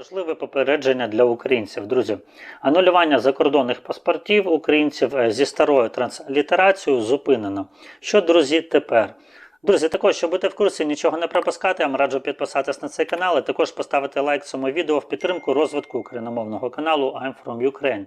Важливе попередження для українців, друзі. Анулювання закордонних паспортів українців е, зі старою транслітерацією зупинено. Що, друзі, тепер? Друзі, також, щоб бути в курсі, нічого не пропускати, я вам раджу підписатись на цей канал і також поставити лайк цьому відео в підтримку розвитку україномовного каналу I'm from Ukraine.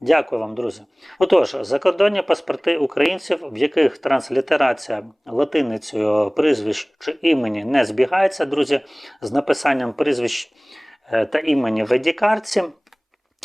Дякую вам, друзі. Отож, закордонні паспорти українців, в яких транслітерація латиницею прізвищ чи імені не збігається, друзі, з написанням прізвищ та імені в ID-картці,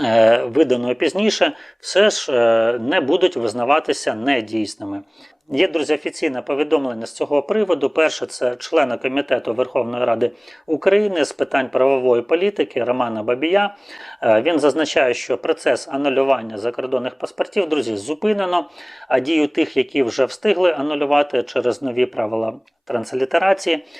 е, виданої пізніше, все ж е, не будуть визнаватися недійсними. Є, друзі, офіційне повідомлення з цього приводу. Перше, це члена комітету Верховної Ради України з питань правової політики Романа Бабія. Е, Він зазначає, що процес анулювання закордонних паспортів, друзі, зупинено, а дію тих, які вже встигли анулювати через нові правила транслітерації,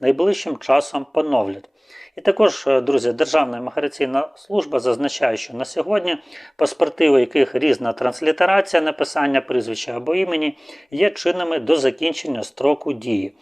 найближчим часом поновлять. І також, е, друзі, Державна імміграційна служба зазначає, що на сьогодні паспорти, у яких різна транслітерація написання прізвища або імені, є чинними до закінчення строку дії.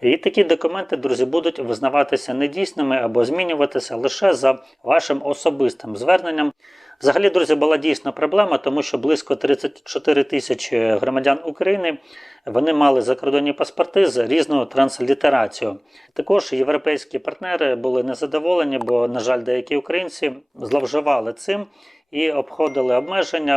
І такі документи, друзі, будуть визнаватися недійсними або змінюватися лише за вашим особистим зверненням. Взагалі, друзі, була дійсно проблема, тому що близько 34 тисячі громадян України вони мали закордонні паспорти з різною транслітерацією. Також європейські партнери були незадоволені, бо, на жаль, деякі українці зловживали цим і обходили обмеження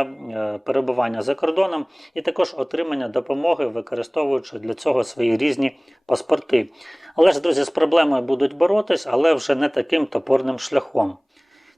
е, перебування за кордоном, і також отримання допомоги, використовуючи для цього свої різні паспорти. Але ж, друзі, з проблемою будуть боротись, але вже не таким топорним шляхом.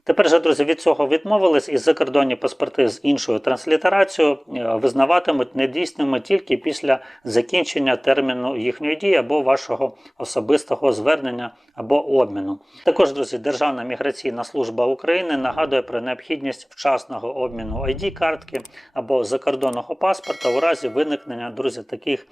Тепер же, друзі, від цього відмовились і закордонні паспорти з іншою транслітерацією е, визнаватимуть недійсними тільки після закінчення терміну їхньої дії або вашого особистого звернення або обміну. Також, друзі, Державна міграційна служба України нагадує про необхідність вчасного обміну ID-картки або закордонного паспорта у разі виникнення, друзі, таких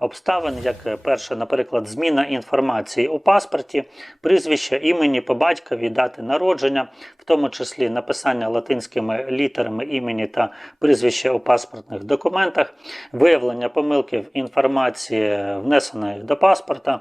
обставин, як е, перше, наприклад, зміна інформації у паспорті, прізвища, імені по батькові, дати народження, в тому числі написання латинськими літерами імені та прізвища у паспортних документах, виявлення помилки в інформації, внесеної до паспорта,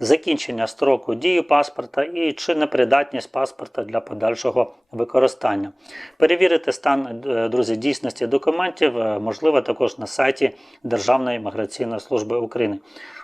закінчення строку дії паспорта і чи непридатність паспорта для подальшого використання. Перевірити стан, е, друзі, дійсності документів е, можливо також на сайті Державної міграційної служби України.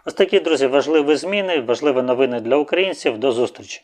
Ось такі, друзі, важливі зміни, важливі новини для українців. До зустрічі!